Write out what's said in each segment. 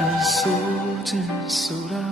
အဆိုးခြင်းဆိုတာ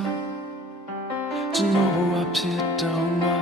ကျွန်တော်ဘဝဖြစ်တောင်းမှာ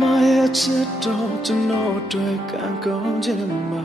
မရဲ့ချစ်တော်ကျွန်တော်တွေ့ကံကောင်းခြင်းမှာ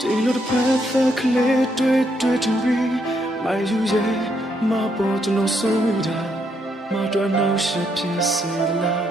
ဒီလိုတစ်ဖက်ဖက်ကလေးတွေ့တွေ့တူပြီးမယူရဲ့မပေါ်ကျွန်တော်ဆိုးတာမတော်နောက်ရှဖြစ်စေလား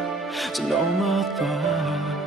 ကျွန်တော်မသား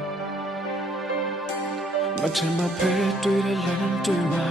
မချင်မဖဲတွေ့တဲ့လမ်းတွေ့မှာ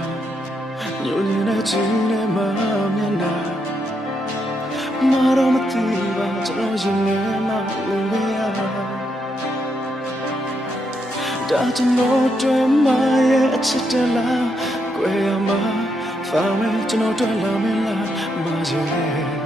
ညဉ့်ညင်တဲ့ချင်းနဲ့မမျက်နှာမတော်မသိပါကျွန်တော်ရင်ထဲမှာဝင်ရဒါကျွန်တော်တွေ့မရဲ့အချစ်တလားကြွယ်ရမှာဖောင်းမဲ့ကျွန်တော်တွေ့လာမလားမရဲ့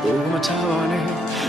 ဘုမထားပါနဲ့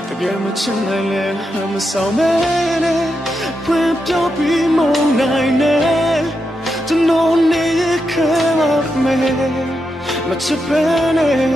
တကယ်မချင်နိုင်လဲမဆောင်မဲနဲ့ဖွင့်ပြောပြီးမနိုင်နဲ့ ပါမယ်မချစ်ပဲနဲ့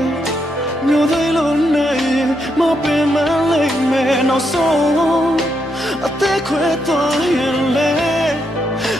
မျိုးသိလို့နိုင်မပင်မလိုက်မယ်နောက်ဆုံးအသက်ခွဲသွားရင်လေ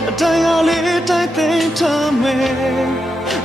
အတရားလေးတိုက်သိမ်းထားမယ်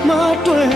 မတွေ့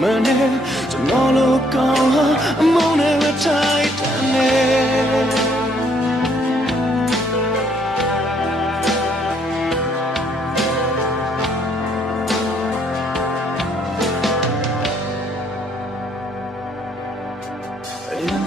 မနဲ့ကျွန်တော်လိုကောင်းဟာအမုန်းနဲ့ပဲထိုက်တယ်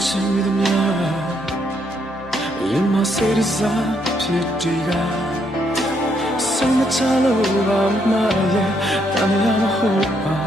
ရင်ချင်မိသည်များရင်မစေရစားဖြစ်ဒီကဆုံးမချလို့ပါမရဲ့တမ်းရမဟုတ်ပါ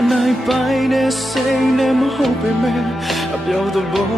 အနိုင်ပိုင်းနဲ့စိတ်နဲ့မဟုတ်ပေမဲ့အပြောသဘော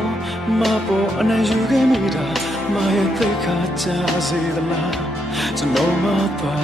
မပေါ်အနိုင်ယူခဲ့မိတာမရဲ့သိခါချစေသလားကျွန်တော်မပါ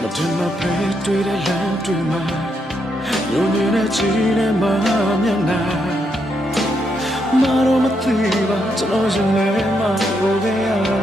မတင်မဖဲတွေ့တဲ့လမ်းတွေ့မှာ ညဉ့်ညင်တဲ့ချီနဲ့မမျက်နှာမတော်မသိပါကျွန်တော်ရင်ထဲမှာဟိုခဲ့ရဒါ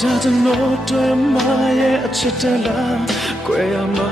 ကျွန်တော်တွေ့မရဲ့အချစ်တလားကြွယ်ရမှာ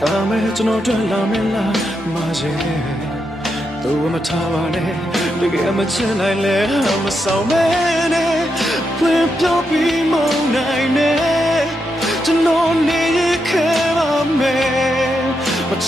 ဒါမဲ့ကျွန်တော်တွေ့လာမလားမရဲ့သူမထားပါနဲ့တကယ်မချင်နိုင်လဲမဆောင်မဲနဲ့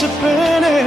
ချစ်ပဲနဲ့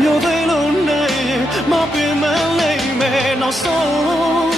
မျိုးသိလို့နိုင်မပင်မလိုက်မယ်နောက်ဆုံး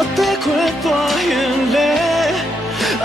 အသက်ခွဲသွားရင်လေ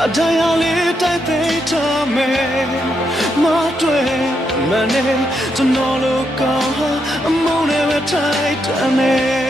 အတရားလေးတိုက်သိမ်းထားမယ်မတွေ့မနဲ့ကျွန်တော်လိုကောင်းဟာအမုန်းနဲ့ပဲထိုက်တယ်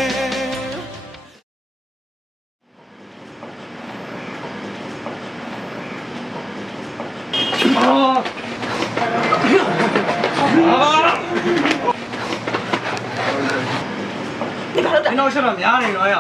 他 မ 打 င်း，တို့ချက်တော့များနေတော့ရ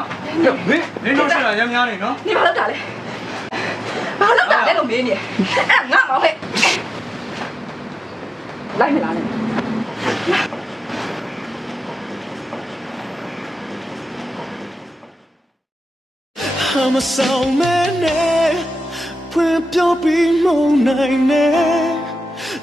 မင်းမင်းတို့ချက်တော့ရမ်းများနေနော် 你把他打嘞，把他打嘞，都没你，哎，俺毛嘿，来没来呢？ ဟာမဆောင်မဲနဲ့ဖွင့်ပြောပြီးမုံနိုင်နဲ့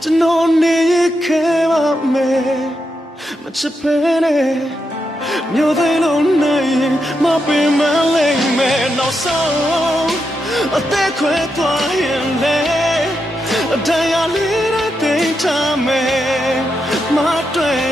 ကျွန်တော်နေရခဲပါမယ်မချစ်ဖဲနဲ့ မျိုးသိလို့နိုင်ရင်မပင်မလိုက်မယ်နောက်ဆုံးအသက်ခွဲသွားရင်လေအတရားလေးနဲ့သိမ်းထားမယ်မတွေ့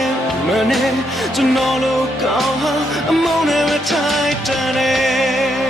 မနဲ့ကျွန်တော်လိုကောင်းဟာအမုန်းနဲ့ပဲထိုက်တန်တယ်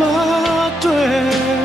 မတွေ့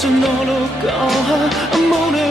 ကျွန်တော်လိုကောင်းဟာ morning.